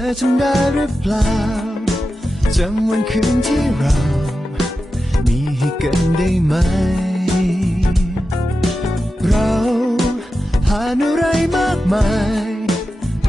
อจำได้หรือเปล่าจำวันคืนที่เรา มีให้กันได้ไหม เราผ่านอะไรมากมาย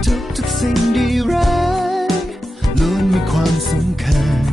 ทุกทุกๆสิ่งดีร้ายล้วนมีความสำคัญ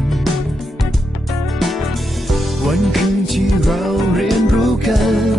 วันคืนที่เราเรียนรู้กัน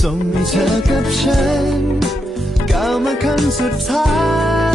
ส่งให้เธอกับฉันก้าวมาขั้นสุดท้า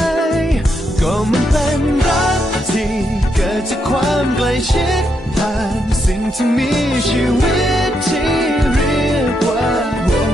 ยีเกิดจากความใกล้ชิดผ่านสิ่งที่มีชีวิตที่เรียกว่าหัว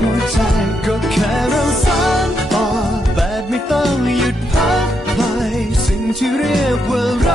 หัวใจก็แค่เราสานต่อแบบไม่ต้องหยุดพักไปสิ่งที่เรียกว่า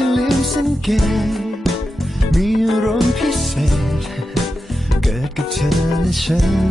จะลืมสังเกต มีอารมณ์พิเศษ เกิดกับเธอและฉัน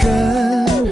เกิน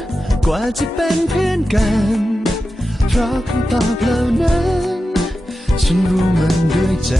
กว่าจะเป็นเพื่อนกัน เพราะคำตอบเหล่านั้น ฉันรู้มันด้วยใจ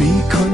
มีคน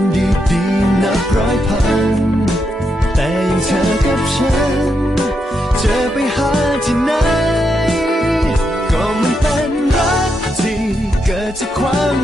ดีๆนับร้อยพัน แต่ย่างเธอกับฉัน เจะไปหาที่ไหน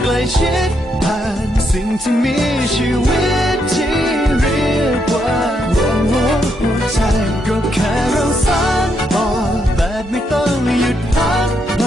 ใกล้ชิดผ่านสิ่งที่มีชีวิตที่เรียกว่าหัวหัวใจก็แค่เราสานต่อแบบไม่ต้องหยุดพักไป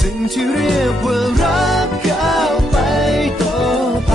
สิ่งที่เรียกว่ารักก้าวไปต่อไป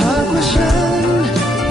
หากว่าฉัน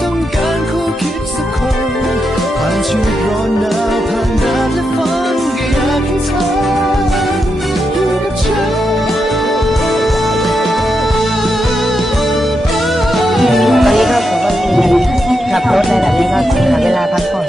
ต้องการคู่คิดสักคนผ่านชีวิตร้อนหนาว ตอนนี้ก็ผมก็ขับรถในแบบนี้ก็หาเวลาพักผ่อน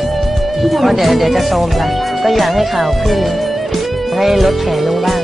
เพราะเดี๋ยวเดี๋ยวจะโทรมละก็อยากให้ข่าวขึ้น ให้ลดแขนลงบ้าง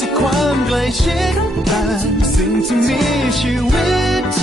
จากความใกล้ชิดผ่านสิ่งที่มีชีวิตท